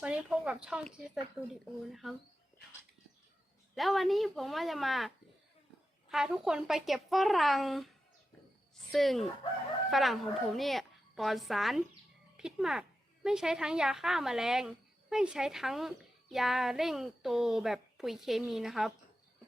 วันนี้พบกับช่องชีสตูดิโอนะครับ แล้ววันนี้ผมว่าจะมาพาทุกคนไปเก็บฝรั่ง ซึ่งฝรั่งของผมเนี่ยปลอดสารพิษมาก ไม่ใช้ทั้งยาฆ่าแมลง ไม่ใช้ทั้งยาเร่งโตแบบปุ๋ยเคมีนะครับ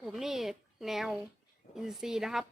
ผมนี่แนวอินทรีย์นะครับ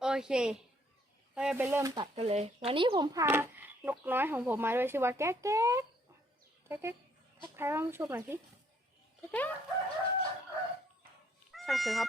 โอเคเราจะไปเริ่มตัดกันเลย วันนี้ผมพานกน้อยของผมมาด้วยชื่อว่าแก๊กแก๊ก แก๊กแก๊กทักทายท่านผู้ชมหน่อยสิแก๊กแก๊กช่างเถอครับ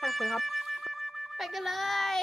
ช่างเถอครับ ไปกันเลย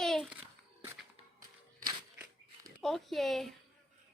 โอเค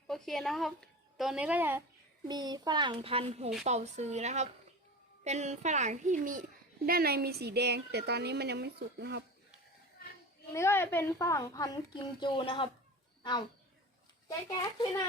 โอเคนะครับ ตัวนี้ก็จะมีฝรั่งพันธุ์หงเป่าซื้อนะครับ เป็นฝรั่งที่มีด้านในมีสีแดง แต่ตอนนี้มันยังไม่สุกนะครับนี่ก็จะเป็นฝรั่งพันธุ์กิมจูนะครับ เอาแจ๊กแจ๊กที่ไหน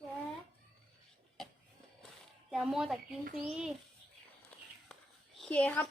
แจ๊กอย่ามัวแต่กินสิโอเคครับ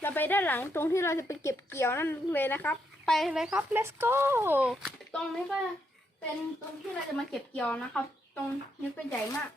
เราไปด้านหลังตรงที่เราจะไปเก็บเกี่ยวนั่นเลยนะครับ ไปเลยครับ let's go ตรงนี้ก็เป็นตรงที่เราจะมาเก็บเกี่ยวนะครับ ตรงนี้ก็ใหญ่มาก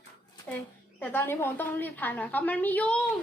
แต่แต่ตอนนี้ผมต้องรีบถ่ายหน่อยครับ มันมียุง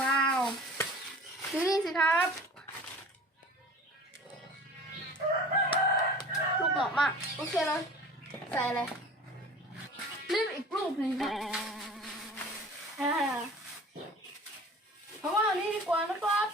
ว้าวดูนี่สิครับ ลูกเหมาะมาก โอเคเลย ใส่เลยรรีบอีกรูปหนึ่งนะอ่าเพราะว่าอันนี้ดีกว่านะครับ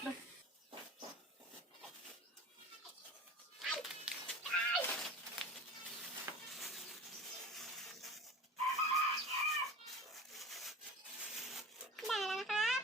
ได้แล้วนะครับ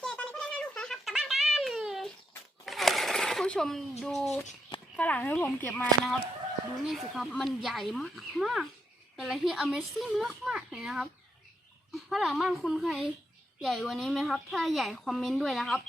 โอเคตอนนี้ก็ได้ห้าลูกแล้วครับกลับบ้านกัน ผู้ชมดูฝรั่งที่ผมเก็บมานะครับ ดูนี่สิครับ มันใหญ่มากมากเป็นอะไรที่ Amazing มากมากๆเลยนะครับฝรั่งบ้านคุณใครใหญ่กว่านี้ไหมครับ ถ้าใหญ่คอมเมนต์ด้วยนะครับ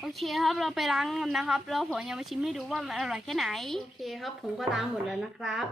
โอเคครับเราไปล้างกันนะครับ แล้วผมจะมาชิมให้ดูว่ามันอร่อยแค่ไหน โอเคครับผมก็ล้างหมดแล้วนะครับ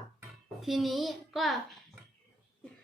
ทีนี้ก็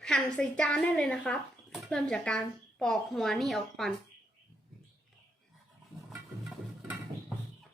หั่นใส่จานได้เลยนะครับ เริ่มจากการปอกหัวนี่ออกก่อน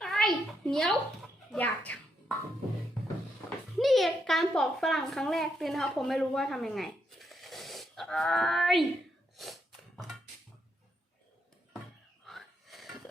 ไอ้ เหนียว อยาก นี่การปอกฝรั่งครั้งแรกเลยนะครับ ผมไม่รู้ว่าทำยังไงไอ้ย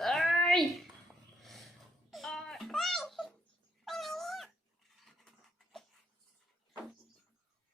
ไอ้ย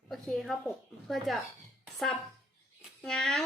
โอเคครับผมเพื่อจะสับง้าง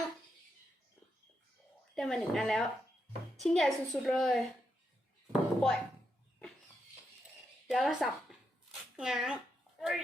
ได้มาหนึ่งอันแล้ว ชิ้นใหญ่สุดๆเลย ปล่อยแล้วก็สับง้างเอ้ย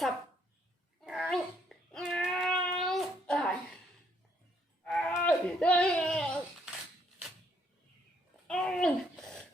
สับง้างง้างเอ้ยเอ้ยเอ้ยเอ้ย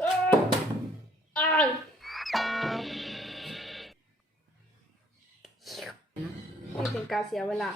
เอ้ยเอ้ยไม่เป็นการเสียเวลา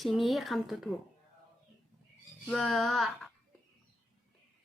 ทีนี้คำตัวถูก เวอร์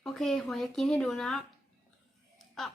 โอเคผมจะกินให้ดูนะอะ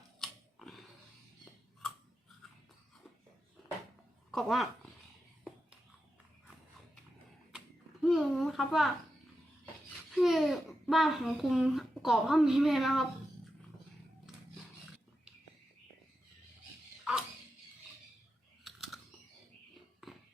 กรอบมากนี่รู้ไหมครับว่าที่บ้านของคุณกรอบเท่านี้ไหมนะครับ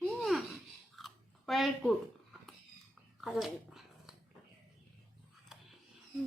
อืม very good อร่อย นี่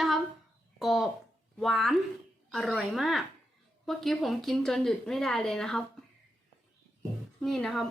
นะครับกรอบหวานอร่อยมาก เมื่อกี้ผมกินจนหยุดไม่ได้เลยนะครับ นี่นะครับ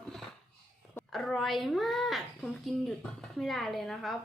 อร่อยมาก ผมกินหยุดไม่ได้เลยนะครับ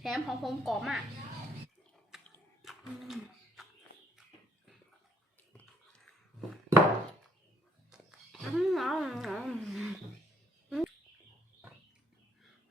แถมของผมกรอบมาก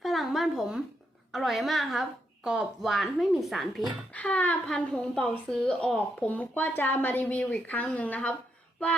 ฝรั่งบ้านผม อร่อยมากครับกรอบหวานไม่มีสารพิษ ถ้าพันธุ์หงเป่าซื้อออก ผมก็จะมารีวิวอีกครั้งหนึ่งนะครับ ว่า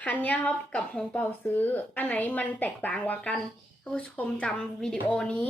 พันเนี้ยครับกับหงเป่าซื้อ อันไหนมันแตกต่างกว่ากันท่านผู้ชมจำวิดีโอนี้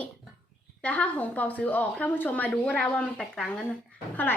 แล้วถ้าหงเป่าซื้อออกท่านผู้ชมมาดูแล้วว่ามันแตกต่างกันเท่าไหร่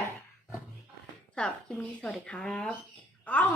สำหรับคลิปนี้สวัสดีครับอ้าว